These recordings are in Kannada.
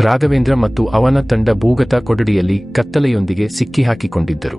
ರಾಘವೇಂದ್ರ ಮತ್ತು ಅವನ ತಂಡ ಭೂಗತ ಕೊಡಡಿಯಲ್ಲಿ ಕತ್ತಲೆಯೊಂದಿಗೆ ಸಿಕ್ಕಿಹಾಕಿಕೊಂಡಿದ್ದರು.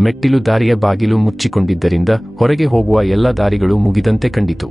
ಮೆಟ್ಟಿಲು ದಾರಿಯ ಬಾಗಿಲು ಮುಚ್ಚಿಕೊಂಡಿದ್ದರಿಂದ ಹೊರಗೆ ಹೋಗುವ ಎಲ್ಲ ದಾರಿಗಳು ಮುಗಿದಂತೆ ಕಂಡಿತು.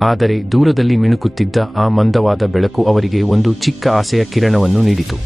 ಆದರೆ ದೂರದಲ್ಲಿ ಮಿಣುಕುತ್ತಿದ್ದ ಆ ಮಂದವಾದ ಬೆಳಕು ಅವರಿಗೆ ಒಂದು ಚಿಕ್ಕ ಆಸೆಯ ಕಿರಣವನ್ನು ನೀಡಿತು.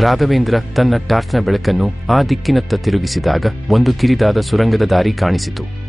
ರಾಘವೇಂದ್ರ ತನ್ನ ಟಾರ್ಚ್ನ ಬೆಳಕನ್ನು ಆ ದಿಕ್ಕಿನತ್ತ ತಿರುಗಿಸಿದಾಗ ಒಂದು ಕಿರಿದಾದ ಸುರಂಗದ ದಾರಿ ಕಾಣಿಸಿತು.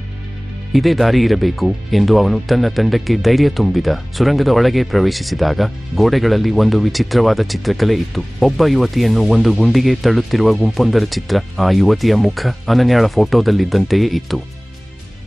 ಇದೇ ದಾರಿ ಇರಬೇಕು ಎಂದು ಅವನು ತನ್ನ ತಂಡಕ್ಕೆ ಧೈರ್ಯ ತುಂಬಿದ. ಸುರಂಗದ ಒಳಗೆ ಪ್ರವೇಶಿಸಿದಾಗ ಗೋಡೆಗಳಲ್ಲಿ ಒಂದು ವಿಚಿತ್ರವಾದ ಚಿತ್ರಕಲೆ ಇತ್ತು. ಒಬ್ಬ ಯುವತಿಯನ್ನು ಒಂದು ಗುಂಡಿಗೆ ತಳ್ಳುತ್ತಿರುವ ಗುಂಪೊಂದರ ಚಿತ್ರ ಆ ಯುವತಿಯ ಮುಖ ಅನನ್ಯಾಳ ಫೋಟೋದಲ್ಲಿದ್ದಂತೆಯೇ ಇತ್ತು.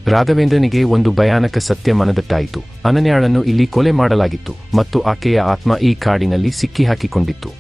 ರಾಘವೇಂದ್ರನಿಗೆ ಒಂದು ಭಯಾನಕ ಸತ್ಯ ಮನದಟ್ಟಾಯಿತು. ಅನನ್ಯಾಳನ್ನು ಇಲ್ಲಿ ಕೊಲೆ ಮಾಡಲಾಗಿತ್ತು ಮತ್ತು ಆಕೆಯ ಆತ್ಮ ಈ ಕಾಡಿನಲ್ಲಿ ಸಿಕ್ಕಿಹಾಕಿಕೊಂಡಿತ್ತು.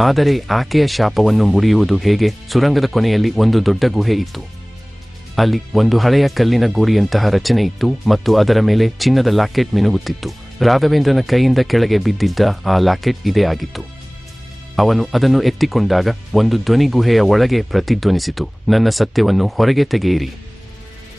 ಆದರೆ ಆಕೆಯ ಶಾಪವನ್ನು ಮುರಿಯುವುದು ಹೇಗೆ? ಸುರಂಗದ ಕೊನೆಯಲ್ಲಿ ಒಂದು ದೊಡ್ಡ ಗುಹೆ ಇತ್ತು. ಅಲ್ಲಿ ಒಂದು ಹಳೆಯ ಕಲ್ಲಿನ ಗೋರಿಯಂತಹ ರಚನೆ ಇತ್ತು ಮತ್ತು ಅದರ ಮೇಲೆ ಚಿನ್ನದ ಲಾಕೆಟ್ ಮಿನುಗುತ್ತಿತ್ತು. ರಾಘವೇಂದ್ರನ ಕೈಯಿಂದ ಕೆಳಗೆ ಬಿದ್ದಿದ್ದ ಆ ಲಾಕೆಟ್ ಇದೇ ಆಗಿತ್ತು. ಅವನು ಅದನ್ನು ಎತ್ತಿಕೊಂಡಾಗ ಒಂದು ಧ್ವನಿ ಗುಹೆಯ ಒಳಗೆ ಪ್ರತಿಧ್ವನಿಸಿತು. ನನ್ನ ಸತ್ಯವನ್ನು ಹೊರಗೆ ತೆಗೆಯಿರಿ.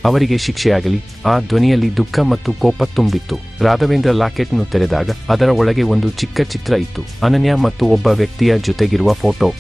ಅವರಿಗೆ ಶಿಕ್ಷೆಯಾಗಲಿ. ಆ ಧ್ವನಿಯಲ್ಲಿ ದುಃಖ ಮತ್ತು ಕೋಪ ತುಂಬಿತ್ತು. ರಾಘವೇಂದ್ರ ಲಾಕೆಟ್ನು ತೆರೆದಾಗ ಅದರ ಒಳಗೆ ಒಂದು ಚಿಕ್ಕ ಚಿತ್ರ ಇತ್ತು. ಅನನ್ಯ ಮತ್ತು ಒಬ್ಬ ವ್ಯಕ್ತಿಯ ಜೊತೆಗಿರುವ ಫೋಟೋ.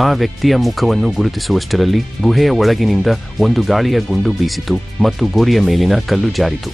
ಆ ವ್ಯಕ್ತಿಯ ಮುಖವನ್ನು ಗುರುತಿಸುವಷ್ಟರಲ್ಲಿ ಗುಹೆಯ ಒಳಗಿನಿಂದ ಒಂದು ಗಾಳಿಯ ಗುಂಡು ಬೀಸಿತು ಮತ್ತು ಗೋರಿಯ ಮೇಲಿನ ಕಲ್ಲು ಜಾರಿತು.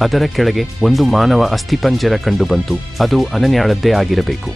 ಅದರ ಕೆಳಗೆ ಒಂದು ಮಾನವ ಅಸ್ಥಿಪಂಜರ ಕಂಡುಬಂತು ಅದು ಅನನ್ಯಾಳದ್ದೇ ಆಗಿರಬೇಕು.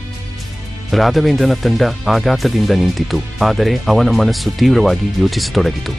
ರಾಘವೇಂದ್ರನ ತಂಡ ಆಘಾತದಿಂದ ನಿಂತಿತು, ಆದರೆ ಅವನ ಮನಸ್ಸು ತೀವ್ರವಾಗಿ ಯೋಚಿಸತೊಡಗಿತು.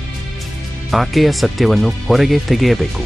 ಆಕೆಯ ಸತ್ಯವನ್ನು ಹೊರಗೆ ತೆಗೆಯಬೇಕು.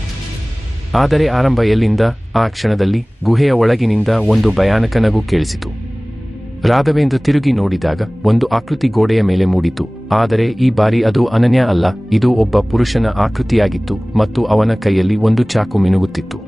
ಆದರೆ ಆರಂಭ ಎಲ್ಲಿಂದ? ಆ ಕ್ಷಣದಲ್ಲಿ ಗುಹೆಯ ಒಳಗಿನಿಂದ ಒಂದು ಭಯಾನಕ ನಗು ಕೇಳಿಸಿತು. ರಾಘವೇಂದ್ರ ತಿರುಗಿ ನೋಡಿದಾಗ ಒಂದು ಆಕೃತಿ ಗೋಡೆಯ ಮೇಲೆ ಮೂಡಿತು. ಆದರೆ ಈ ಬಾರಿ ಅದು ಅನನ್ಯ ಅಲ್ಲ, ಇದು ಒಬ್ಬ ಪುರುಷನ ಆಕೃತಿಯಾಗಿತ್ತು ಮತ್ತು ಅವನ ಕೈಯಲ್ಲಿ ಒಂದು ಚಾಕು ಮಿನುಗುತ್ತಿತ್ತು.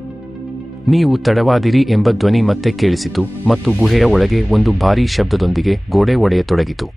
ನೀವು ತಡವಾದಿರಿ ಎಂಬ ಧ್ವನಿ ಮತ್ತೆ ಕೇಳಿಸಿತು ಮತ್ತು ಗುಹೆಯ ಒಳಗೆ ಒಂದು ಭಾರೀ ಶಬ್ದದೊಂದಿಗೆ ಗೋಡೆ ಒಡೆಯತೊಡಗಿತು.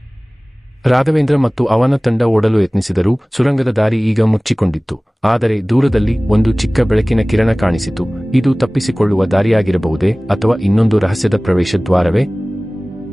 ರಾಘವೇಂದ್ರ ಮತ್ತು ಅವನ ತಂಡ ಓಡಲು ಯತ್ನಿಸಿದರೂ ಸುರಂಗದ ದಾರಿ ಈಗ ಮುಚ್ಚಿಕೊಂಡಿತ್ತು. ಆದರೆ ದೂರದಲ್ಲಿ ಒಂದು ಚಿಕ್ಕ ಬೆಳಕಿನ ಕಿರಣ ಕಾಣಿಸಿತು. ಇದು ತಪ್ಪಿಸಿಕೊಳ್ಳುವ ದಾರಿಯಾಗಿರಬಹುದೇ ಅಥವಾ ಇನ್ನೊಂದು ರಹಸ್ಯದ ಪ್ರವೇಶ ದ್ವಾರವೇ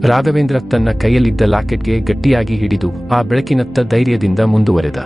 ರಾಘವೇಂದ್ರ ತನ್ನ ಕೈಯಲ್ಲಿದ್ದ ಲಾಕೆಟ್ಗೆ ಗಟ್ಟಿಯಾಗಿ ಹಿಡಿದು ಆ ಬೆಳಕಿನತ್ತ ಧೈರ್ಯದಿಂದ ಮುಂದುವರೆದ.